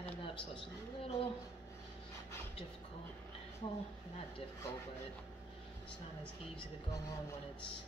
standing up, so it's a little difficult. Well, not difficult, but it's not as easy to go on when it's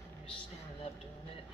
when you're standing up doing it.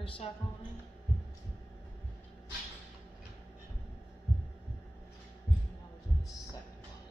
First. Now we'll do the second one.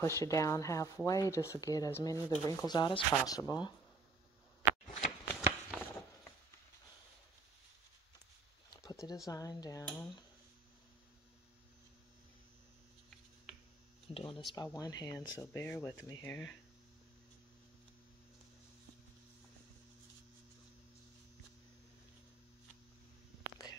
Push it down halfway just to get as many of the wrinkles out as possible. Put the design down. I'm doing this by one hand, so bear with me here.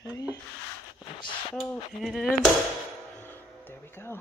Okay, like so, and there we go.